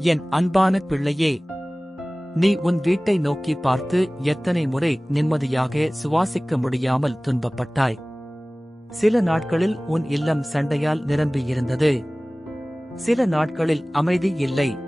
என் அன்பான பிள்ளையே நீ உன் வீட்டை நோக்கி பார்த்து எத்தனை முறை நிம்மதியாக சுவாசிக்க முடியாமல் துன்பப்பட்டாய். சில நாட்களில் உன் இல்லம் சண்டையால் நிரம்பியிருந்தது சில நாட்களில் அமைதி இல்லை.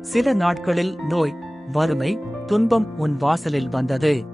சில நாட்களில் நோய் வறுமை துன்பம் உன் வாசலில் வந்தது.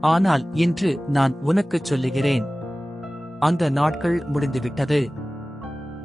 ஆனால் இன்று நான் உனக்குச் சொல்லுகிறேன். அந்த நாட்கள் முடிந்துவிட்டது.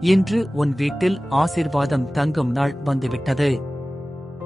இன்று உன் வீட்டில் ஆசீர்வாதம் தங்கும் நாள் வந்துவிட்டது.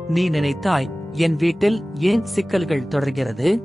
நீ நினைத்தாய் என் வீட்டில் ஏன் சிக்கல்கள் தொடர்கிறது?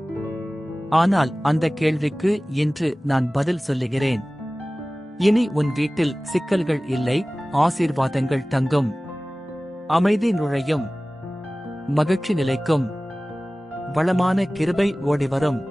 ஆனால் அந்த கேள்விக்கு இன்று நான் பதில் சொல்லுகிறேன். இனி உன் வீட்டில் சிக்கல்கள் இல்லை ஆசீர்வாதங்கள் தங்கும். அமைதி நுழையும். மகிழ்ச்சி நிலைக்கும். வளமான கிருபை ஓடிவரும்.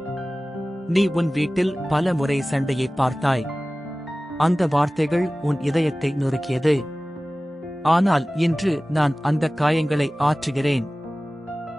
நீ உன் வீட்டில் பல முறை சண்டையை பார்த்தாய். அந்த வார்த்தைகள் உன் இதயத்தை நொறுக்கியது. ஆனால் இன்று நான் அந்த காயங்களை ஆற்றுகிறேன்.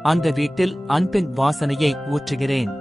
அந்த வீட்டில் அன்பின் வாசனையை ஊற்றுகிறேன்.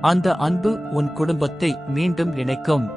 அந்த அன்பு உன் குடும்பத்தை மீண்டும் இணைக்கும்.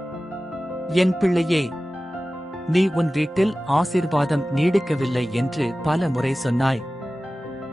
என் பிள்ளையே நீ உன் வீட்டில் ஆசீர்வாதம் நீடிக்கவில்லை என்று பல முறை சொன்னாய்.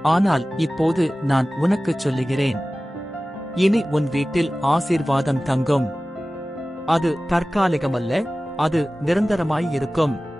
ஆனால் இப்போது நான் உனக்குச் சொல்லுகிறேன். இனி உன் வீட்டில் ஆசீர்வாதம் தங்கும். அது தற்காலிகமல்ல அது நிரந்தரமாயிருக்கும்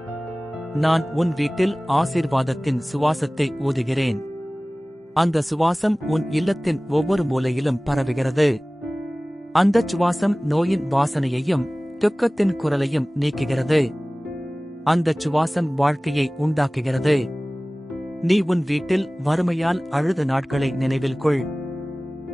நான் உன் வீட்டில் ஆசீர்வாதத்தின் சுவாசத்தை ஊதுகிறேன். அந்த சுவாசம் உன் இல்லத்தின் ஒவ்வொரு மூலையிலும் பரவுகிறது. அந்த சுவாசம் நோயின் வாசனையையும் துக்கத்தின் குரலையும் நீக்குகிறது. அந்த சுவாசம் வாழ்க்கையை உண்டாக்குகிறது. நீ உன் வீட்டில் வறுமையால் அழுத நாட்களை நினைவில் கொள்.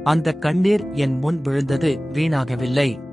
அந்த கண்ணீர் என் முன் விழுந்தது வீணாகவில்லை.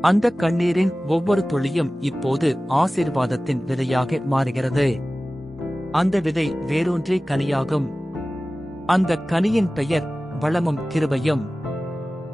அந்த கண்ணீரின் ஒவ்வொரு துளியும் இப்போது ஆசீர்வாதத்தின் விதையாக மாறுகிறது. அந்த விதை வேரூன்றி கனியாகும். அந்த கனியின் பெயர் வளமும் கிருபையும்.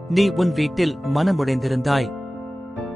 நீ உன் வீட்டில் மனமுடைந்திருந்தாய்.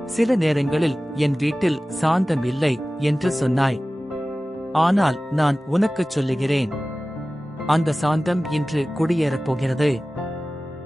சில நேரங்களில் என் வீட்டில் சாந்தம் இல்லை என்று சொன்னாய். ஆனால் நான் உனக்குச் சொல்லுகிறேன். அந்த சாந்தம் இன்று குடியேறப் போகிறது.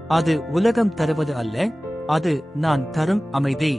அது உலகம் தருவது அல்ல அது நான் தரும் அமைதி.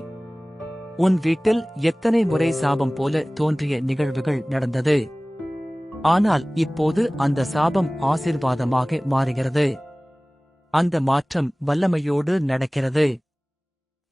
உன் வீட்டில் எத்தனை முறை சாபம் போல தோன்றிய நிகழ்வுகள் நடந்தது? ஆனால் இப்போது அந்த சாபம் ஆசிர்வாதமாக மாறுகிறது. அந்த மாற்றம் வல்லமையோடு நடக்கிறது.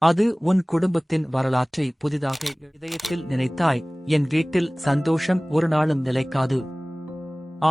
அது உன் குடும்பத்தின் வரலாற்றை புதிதாக இதயத்தில் நினைத்தாய் என் வீட்டில் சந்தோஷம் ஒரு நாளும் நிலைக்காது.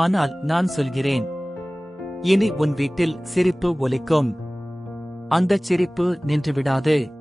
ஆனால் நான் சொல்கிறேன் இனி உன் வீட்டில் சிரிப்பு ஒலிக்கும். அந்தச் சிரிப்பு நின்றுவிடாது.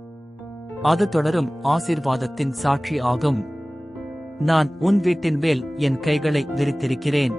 அது தொடரும் ஆசீர்வாதத்தின் சாட்சி ஆகும். நான் உன் வீட்டின் மேல் என் கைகளை விரித்திருக்கிறேன்.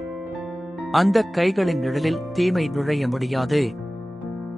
அந்த கைகளின் நிழலில் தீமை நுழைய முடியாது.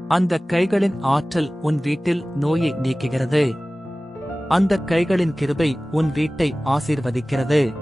அந்த கைகளின் ஆற்றல் உன் வீட்டில் நோயை நீக்குகிறது. அந்த கைகளின் கிருபை உன் வீட்டை ஆசீர்வதிக்கிறது.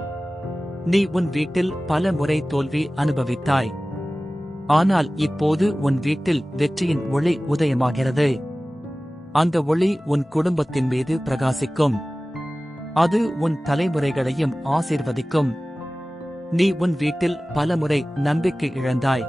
நீ உன் வீட்டில் பல முறை தோல்வி அனுபவித்தாய். ஆனால் இப்போது உன் வீட்டில் வெற்றியின் ஒளி உதயமாகிறது. அந்த ஒளி உன் குடும்பத்தின் மீது பிரகாசிக்கும். அது உன் தலைமுறைகளையும் ஆசீர்வதிக்கும். நீ உன் வீட்டில் பலமுறை நம்பிக்கை இழந்தாய்.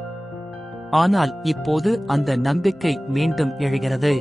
ஆனால் இப்போது அந்த நம்பிக்கை மீண்டும் எழுகிறது.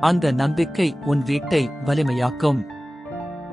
அந்த நம்பிக்கை உன் வீட்டை வலிமையாக்கும்.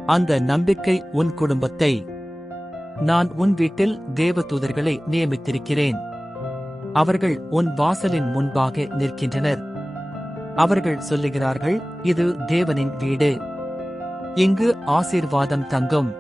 அந்த நம்பிக்கை உன் குடும்பத்தை. நான் உன் வீட்டில் தேவதூதர்களை நியமித்திருக்கிறேன். அவர்கள் உன் வாசலின் முன்பாக நிற்கின்றனர். அவர்கள் சொல்லுகிறார்கள் இது தேவனின் வீடு. இங்கு ஆசீர்வாதம் தங்கும்.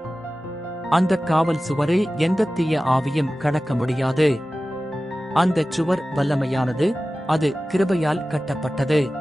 அந்த காவல் சுவரை எந்த தீய ஆவியும் கடக்க முடியாது. அந்த சுவர் வல்லமையானது அது கிருபையால் கட்டப்பட்டது.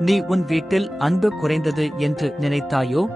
நீ உன் வீட்டில் அன்பு குறைந்தது என்று நினைத்தாயோ?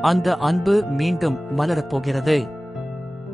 அந்த அன்பு மீண்டும் மலரப்போகிறது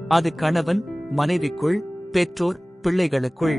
அது கணவன் மனைவிக்குள் பெற்றோர் பிள்ளைகளுக்குள்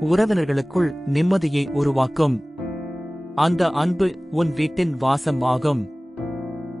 உறவினர்களுக்குள் நிம்மதியை உருவாக்கும். அந்த அன்பு உன் வீட்டின் வாசம் ஆகும்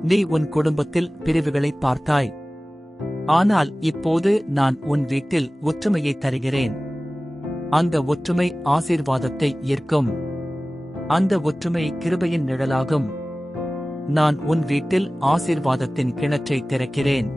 நீ உன் குடும்பத்தில் பிரிவுகளை பார்த்தாய். ஆனால் இப்போது நான் உன் வீட்டில் ஒற்றுமையை தருகிறேன். அந்த ஒற்றுமை ஆசீர்வாதத்தை ஈர்க்கும். அந்த ஒற்றுமை கிருபையின் நிழலாகும். நான் உன் வீட்டில் ஆசீர்வாதத்தின் கிணற்றை திறக்கிறேன்.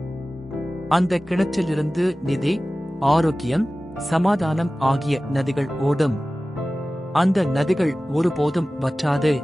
அந்த கிணற்றிலிருந்து நிதி ஆரோக்கியம் சமாதானம் ஆகிய நதிகள் ஓடும். அந்த நதிகள் ஒருபோதும் வற்றாது.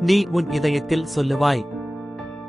நீ உன் இதயத்தில் சொல்லுவாய்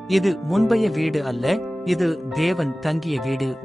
இது முன்பைய வீடு அல்ல இது தேவன் தங்கிய வீடு.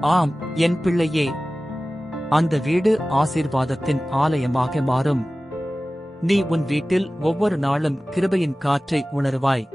ஆம் என் பிள்ளையே அந்த வீடு ஆசீர்வாதத்தின் ஆலயமாக மாறும். நீ உன் வீட்டில் ஒவ்வொரு நாளும் கிருபையின் காற்றை உணருவாய்.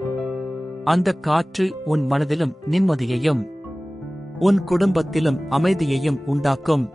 அந்த காற்று உன் மனதிலும் நிம்மதியையும். உன் குடும்பத்திலும் அமைதியையும் உண்டாக்கும்.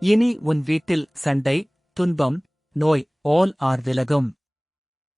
இனி உன் வீட்டில் சண்டை துன்பம் நோய் ஆல் ஆர் விலகும்.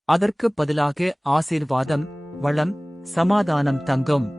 அதற்கு பதிலாக ஆசீர்வாதம் வளம் சமாதானம் தங்கும்.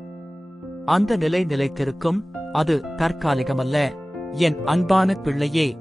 அந்த நிலை நிலைத்திருக்கும் அது தற்காலிகமல்ல. என் அன்பான பிள்ளையே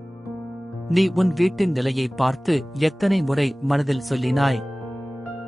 நீ உன் வீட்டின் நிலையை பார்த்து எத்தனை முறை மனதில் சொல்லினாய்?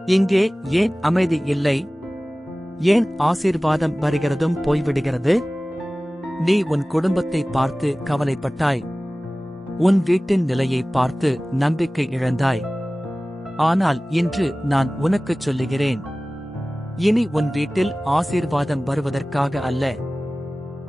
இங்கே ஏன் அமைதி இல்லை? ஏன் ஆசீர்வாதம் வருகிறதும் போய்விடுகிறது? நீ உன் குடும்பத்தை பார்த்து கவலைப்பட்டாய். உன் வீட்டின் நிலையை பார்த்து நம்பிக்கை இழந்தாய். ஆனால் இன்று நான் உனக்குச் சொல்லுகிறேன். இனி உன் வீட்டில் ஆசீர்வாதம் வருவதற்காக அல்ல.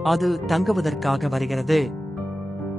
அது தங்குவதற்காக வருகிறது.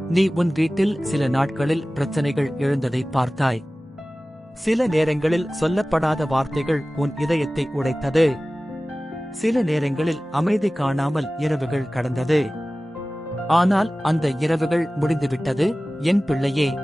நீ உன் வீட்டில் சில நாட்களில் பிரச்சனைகள் எழுந்ததை பார்த்தாய். சில நேரங்களில் சொல்லப்படாத வார்த்தைகள் உன் இதயத்தை உடைத்தது. சில நேரங்களில் அமைதி காணாமல் இரவுகள் கடந்தது. ஆனால் அந்த இரவுகள் முடிந்துவிட்டது. என் பிள்ளையே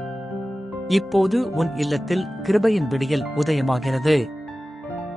இப்போது உன் இல்லத்தில் கிருபையின் விடியல் உதயமாகிறது.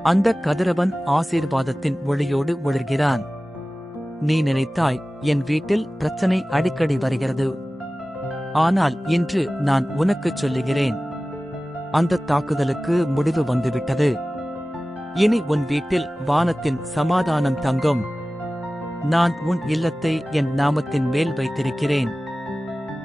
அந்த கதிரவன் ஆசீர்வாதத்தின் ஒளியோடு ஒளிர்கிறான். நீ நினைத்தாய் என் வீட்டில் பிரச்சனை அடிக்கடி வருகிறது. ஆனால் இன்று நான் உனக்குச் சொல்லுகிறேன். அந்த தாக்குதலுக்கு முடிவு வந்துவிட்டது. இனி உன் வீட்டில் வானத்தின் சமாதானம் தங்கும். நான் உன் இல்லத்தை என் நாமத்தின் மேல் வைத்திருக்கிறேன்.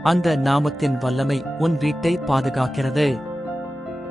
அந்த நாமத்தின் வல்லமை உன் வீட்டை பாதுகாக்கிறது.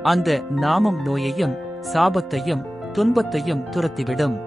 அந்த நாமம் நோயையும் சாபத்தையும் துன்பத்தையும் துரத்திவிடும்.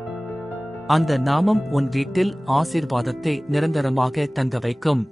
அந்த நாமம் உன் வீட்டில் ஆசீர்வாதத்தை நிரந்தரமாக தங்க வைக்கும்.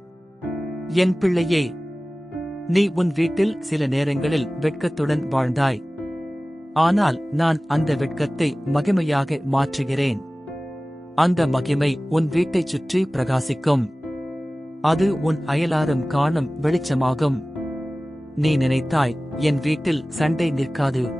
என் பிள்ளையே நீ உன் வீட்டில் சில நேரங்களில் வெட்கத்துடன் வாழ்ந்தாய். ஆனால் நான் அந்த வெட்கத்தை மகிமையாக மாற்றுகிறேன். அந்த மகிமை உன் வீட்டைச் சுற்றி பிரகாசிக்கும். அது உன் அயலாரும் காணும் வெளிச்சமாகும். நீ நினைத்தாய் என் வீட்டில் சண்டை நிற்காது.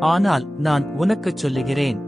ஆனால் நான் உனக்குச் சொல்லுகிறேன்.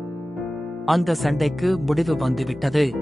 அந்த சண்டைக்கு முடிவு வந்துவிட்டது.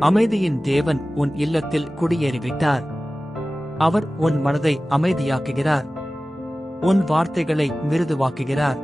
அமைதியின் தேவன் உன் இல்லத்தில் குடியேறிவிட்டார். அவர் உன் மனதை அமைதியாக்குகிறார். உன் வார்த்தைகளை மிருதுவாக்குகிறார்.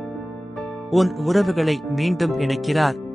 உன் உறவுகளை மீண்டும் இணைக்கிறார்.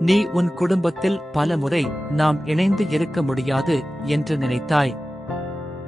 நீ உன் குடும்பத்தில் பல முறை நாம் இணைந்து இருக்க முடியாது என்று நினைத்தாய்.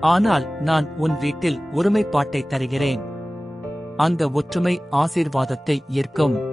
ஆனால் நான் உன் வீட்டில் ஒருமைப்பாட்டை தருகிறேன். அந்த ஒற்றுமை ஆசீர்வாதத்தை ஈர்க்கும்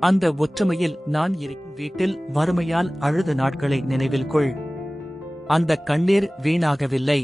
அந்த ஒற்றுமையில் நான் இருக்கும் வீட்டில் வறுமையால் அழுத நாட்களை நினைவில் கொள். அந்த கண்ணீர் வீணாகவில்லை.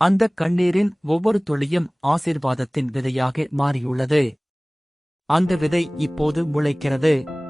அந்த கண்ணீரின் ஒவ்வொரு துளியும் ஆசீர்வாதத்தின் விதையாக மாறியுள்ளது. அந்த விதை இப்போது முளைக்கிறது.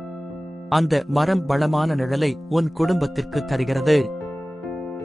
அந்த மரம் பலமான நிழலை உன் குடும்பத்திற்கு தருகிறது.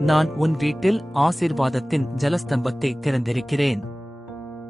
நான் உன் வீட்டில் ஆசீர்வாதத்தின் ஜலஸ்தம்பத்தை திறந்திருக்கிறேன்.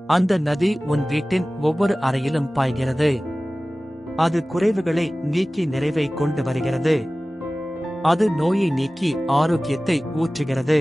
அந்த நதி உன் வீட்டின் ஒவ்வொரு அறையிலும் பாய்கிறது. அது குறைவுகளை நீக்கி நிறைவை கொண்டு வருகிறது. அது நோயை நீக்கி ஆரோக்கியத்தை ஊற்றுகிறது.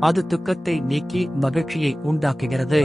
அது துக்கத்தை நீக்கி மகிழ்ச்சியை உண்டாக்குகிறது.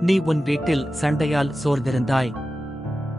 நீ உன் வீட்டில் சண்டையால் சோர்ந்திருந்தாய்.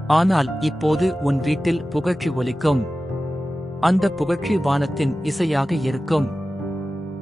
ஆனால் இப்போது உன் வீட்டில் புகழ்ச்சி ஒலிக்கும். அந்த புகழ்ச்சி வானத்தின் இசையாக இருக்கும்.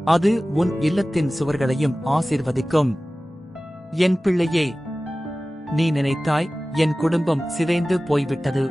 அது உன் இல்லத்தின் சுவர்களையும் ஆசீர்வதிக்கும். என் பிள்ளையே நீ நினைத்தாய் என் குடும்பம் சிதைந்து போய்விட்டது.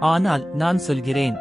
ஆனால் நான் சொல்கிறேன்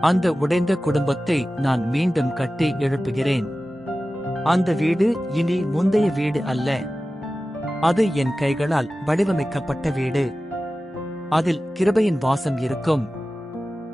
அந்த உடைந்த குடும்பத்தை நான் மீண்டும் கட்டி எழுப்புகிறேன். அந்த வீடு இனி முந்தைய வீடு அல்ல. அது என் கைகளால் வடிவமைக்கப்பட்ட வீடு. அதில் கிருபையின் வாசம் இருக்கும்.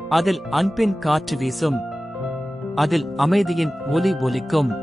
அதில் அன்பின் காற்று வீசும். அதில் அமைதியின் ஒலி ஒலிக்கும்.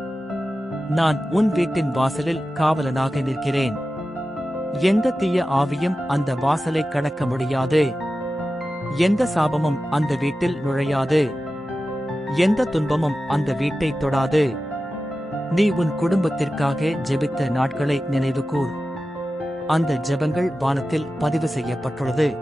நான் உன் வீட்டின் வாசலில் காவலனாக நிற்கிறேன். எந்த தீய ஆவியும் அந்த வாசலை கடக்க முடியாது. எந்த சாபமும் அந்த வீட்டில் நுழையாது. எந்த துன்பமும் அந்த வீட்டை தொடாது. நீ உன் குடும்பத்திற்காக ஜெபித்த நாட்களை நினைவுகூர். அந்த ஜெபங்கள் வானத்தில் பதிவு செய்யப்பட்டுள்ளது.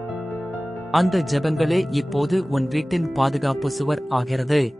அந்த ஜெபங்களே இப்போது உன் வீட்டின் பாதுகாப்பு சுவர் ஆகிறது.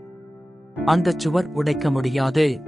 அந்த சுவர் உடைக்க முடியாது.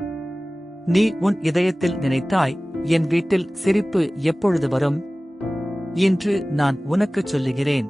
நீ உன் இதயத்தில் நினைத்தாய் என் வீட்டில் சிரிப்பு எப்பொழுது வரும்? இன்று நான் உனக்குச் சொல்லுகிறேன்.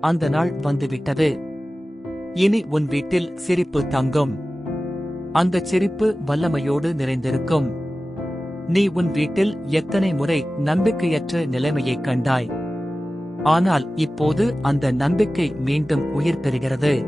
அந்த நாள் வந்துவிட்டது. இனி உன் வீட்டில் சிரிப்பு தங்கும். அந்தச் சிரிப்பு வல்லமையோடு நிறைந்திருக்கும். நீ உன் வீட்டில் எத்தனை முறை நம்பிக்கையற்ற நிலைமையைக் கண்டாய்? ஆனால் இப்போது அந்த நம்பிக்கை மீண்டும் உயிர் பெறுகிறது.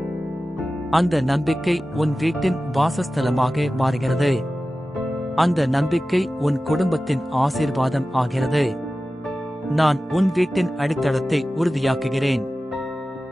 அந்த நம்பிக்கை உன் வீட்டின் வாசஸ்தலமாக மாறுகிறது. அந்த நம்பிக்கை உன் குடும்பத்தின் ஆசீர்வாதம் ஆகிறது. நான் உன் வீட்டின் அடித்தளத்தை உறுதியாக்குகிறேன்.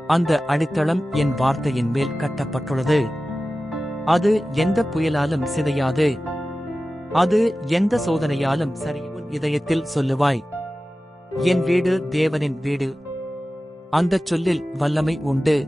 அந்த அடித்தளம் என் வார்த்தையின் மேல் கட்டப்பட்டுள்ளது. அது எந்த புயலாலும் சிதையாது. அது எந்த சோதனையாலும் சரி உன் இதயத்தில் சொல்லுவாய். என் வீடு தேவனின் வீடு. அந்தச் சொல்லில் வல்லமை உண்டு.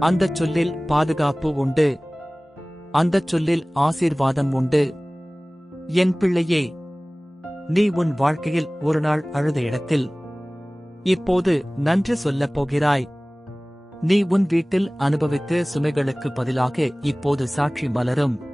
அந்தச் சொல்லில் பாதுகாப்பு உண்டு. அந்தச் சொல்லில் ஆசீர்வாதம் உண்டு. என் பிள்ளையே நீ உன் வாழ்க்கையில் ஒரு நாள் அழுத இடத்தில் இப்போது நன்றி சொல்லப் போகிறாய். நீ உன் வீட்டில் அனுபவித்த சுமைகளுக்கு பதிலாக இப்போது சாட்சி மலரும்.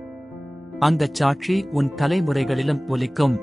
அந்தச் சாட்சி உன் தலைமுறைகளிலும் ஒலிக்கும்.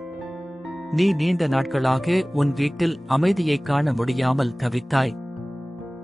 நீ நீண்ட நாட்களாக உன் வீட்டில் அமைதியைக் காண முடியாமல் தவித்தாய்.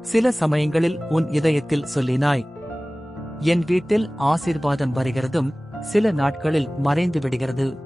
சில சமயங்களில் உன் இதயத்தில் சொல்லினாய். என் வீட்டில் ஆசீர்வாதம் வருகிறதும் சில நாட்களில் மறைந்து விடுகிறது.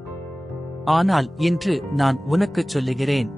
ஆனால் இன்று நான் உனக்குச் சொல்லுகிறேன்.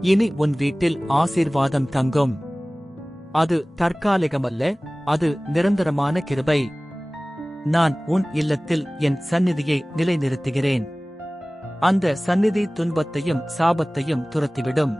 இனி உன் வீட்டில் ஆசீர்வாதம் தங்கும். அது தற்காலிகமல்ல அது நிரந்தரமான கிருபை. நான் உன் இல்லத்தில் என் சந்நிதியை நிலைநிறுத்துகிறேன். அந்த சந்நிதி துன்பத்தையும் சாபத்தையும் துரத்திவிடும்.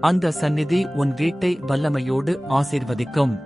அந்த சந்நிதி உன் வீட்டை வல்லமையோடு ஆசீர்வதிக்கும்.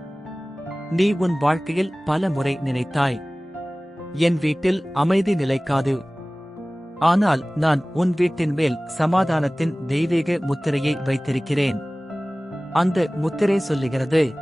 நீ உன் வாழ்க்கையில் பல முறை நினைத்தாய். என் வீட்டில் அமைதி நிலைக்காது. ஆனால் நான் உன் வீட்டின் மேல் சமாதானத்தின் தெய்வீக முத்திரையை வைத்திருக்கிறேன். அந்த முத்திரை சொல்லுகிறது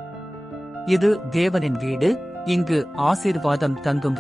இது தேவனின் வீடு இங்கு ஆசீர்வாதம் தங்கும்.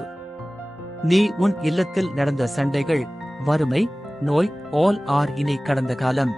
நீ உன் இல்லத்தில் நடந்த சண்டைகள் வறுமை நோய் ஆல் ஆர் இனி கடந்த காலம்.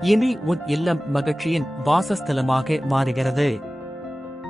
இனி உன் இல்லம் மகிழ்ச்சியின் வாசஸ்தலமாக மாறுகிறது.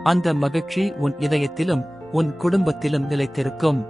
அந்த மகிழ்ச்சி உன் இதயத்திலும் உன் குடும்பத்திலும் நிலைத்திருக்கும்.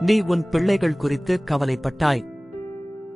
நீ உன் பிள்ளைகள் குறித்து கவலைப்பட்டாய்.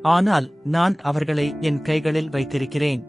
ஆனால் நான் அவர்களை என் கைகளில் வைத்திருக்கிறேன்.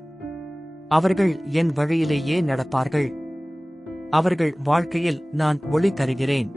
அவர்கள் என் வழியிலேயே நடப்பார்கள். அவர்கள் வாழ்க்கையில் நான் ஒளி தருகிறேன்.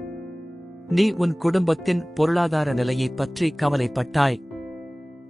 நீ உன் குடும்பத்தின் பொருளாதார நிலையைப் பற்றி கவலைப்பட்டாய்.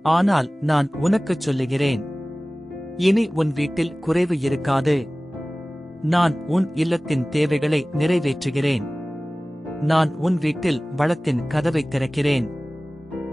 ஆனால் நான் உனக்குச் சொல்லுகிறேன். இனி உன் வீட்டில் குறைவு இருக்காது. நான் உன் இல்லத்தின் தேவைகளை நிறைவேற்றுகிறேன். நான் உன் வீட்டில் வளத்தின் கதவை திறக்கிறேன்.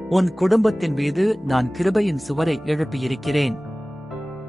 உன் குடும்பத்தின் மீது நான் கிருபையின் சுவரை எழுப்பியிருக்கிறேன்.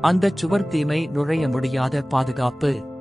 அந்தச் சுவர் தீமை நுழைய முடியாத பாதுகாப்பு.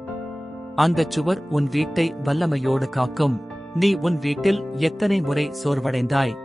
அந்தச் சுவர் உன் வீட்டை வல்லமையோடு காக்கும். நீ உன் வீட்டில் எத்தனை முறை சோர்வடைந்தாய்?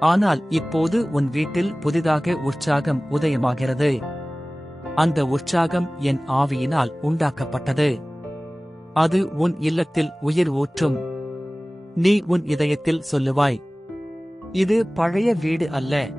ஆனால் இப்போது உன் வீட்டில் புதிதாக உற்சாகம் உதயமாகிறது. அந்த உற்சாகம் என் ஆவியினால் உண்டாக்கப்பட்டது. அது உன் இல்லத்தில் உயிர் ஊற்றும். நீ உன் இதயத்தில் சொல்லுவாய் இது பழைய வீடு அல்ல.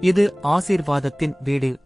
இது ஆசீர்வாதத்தின் வீடு.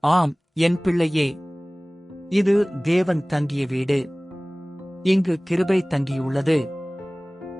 ஆம் என் பிள்ளையே இது தேவன் தங்கிய வீடு. இங்கு கிருபை தங்கியுள்ளது.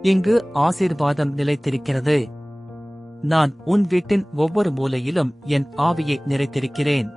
இங்கு ஆசீர்வாதம் நிலைத்திருக்கிறது. நான் உன் வீட்டின் ஒவ்வொரு மூலையிலும் என் ஆவியை நிறைத்திருக்கிறேன்.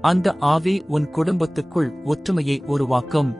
அந்த ஆவி உன் குடும்பத்துக்குள் ஒற்றுமையை உருவாக்கும்.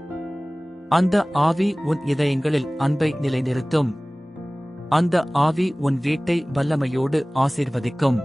அந்த ஆவி உன் இதயங்களில் அன்பை நிலைநிறுத்தும். அந்த ஆவி உன் வீட்டை வல்லமையோடு ஆசீர்வதிக்கும்.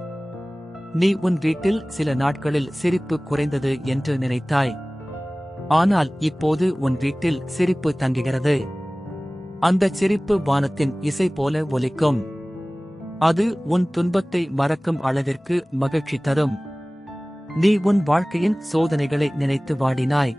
நீ உன் வீட்டில் சில நாட்களில் சிரிப்பு குறைந்தது என்று நினைத்தாய். ஆனால் இப்போது உன் வீட்டில் சிரிப்பு தங்குகிறது. அந்த சிரிப்பு வானத்தின் இசை போல ஒலிக்கும். அது உன் துன்பத்தை மறக்கும் அளவிற்கு மகிழ்ச்சி தரும். நீ உன் வாழ்க்கையின் சோதனைகளை நினைத்து வாடினாய்.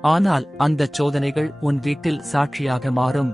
ஆனால் அந்தச் சோதனைகள் உன் வீட்டில் சாட்சியாக மாறும்.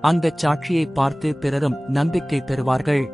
அந்தச் சாட்சியை பார்த்து பிறரும் நம்பிக்கை பெறுவார்கள்.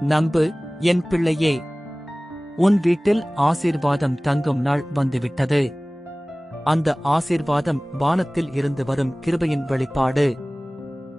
நம்பு என் பிள்ளையே உன் வீட்டில் ஆசீர்வாதம் தங்கும் நாள் வந்துவிட்டது. அந்த ஆசீர்வாதம் வானத்தில் இருந்து வரும் கிருபையின் வெளிப்பாடு.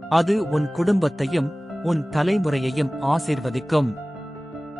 அது உன் குடும்பத்தையும் உன் தலைமுறையையும் ஆசீர்வதிக்கும்.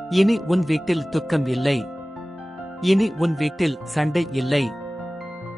இனி உன் வீட்டில் துக்கம் இல்லை. இனி உன் வீட்டில் சண்டை இல்லை.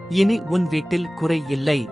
இனி உன் வீட்டில் குறை இல்லை.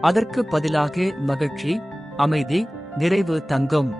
அதற்கு பதிலாக மகிழ்ச்சி அமைதி நிறைவு தங்கும்.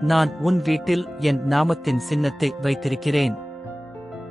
நான் உன் வீட்டில் என் நாமத்தின் சின்னத்தை வைத்திருக்கிறேன்.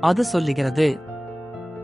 அது சொல்லுகிறது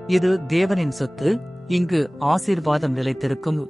இது தேவனின் சொத்து. இங்கு ஆசீர்வாதம் நிலைத்திருக்கும்.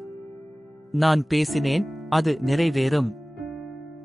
நான் பேசினேன் அது நிறைவேறும்.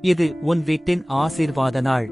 இது உன் வீட்டின் ஆசீர்வாத நாள்.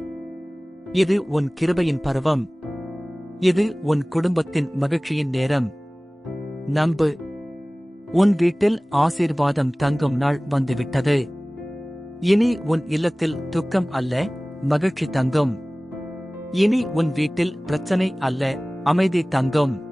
இது உன் கிருபையின் பருவம். இது உன் குடும்பத்தின் மகிழ்ச்சியின் நேரம். நம்பு. உன் வீட்டில் ஆசீர்வாதம் தங்கும் நாள் வந்துவிட்டது. இனி உன் இல்லத்தில் துக்கம் அல்ல மகிழ்ச்சி தங்கும். இனி உன் வீட்டில் பிரச்சனை அல்ல அமைதி தங்கும்.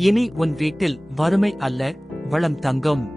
இனி உன் வீட்டில் வறுமை அல்ல வளம் தங்கும்.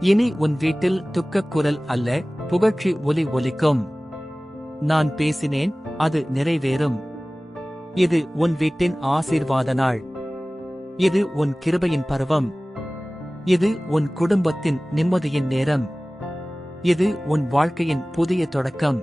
இனி உன் வீட்டில் துக்கக் குரல் அல்ல புகழ்ச்சி ஒலி ஒலிக்கும். நான் பேசினேன் அது நிறைவேறும். இது உன் வீட்டின் ஆசீர்வாத நாள். இது உன் கிருபையின் பருவம். இது உன் குடும்பத்தின் நிம்மதியின் நேரம். இது உன் வாழ்க்கையின் புதிய தொடக்கம்.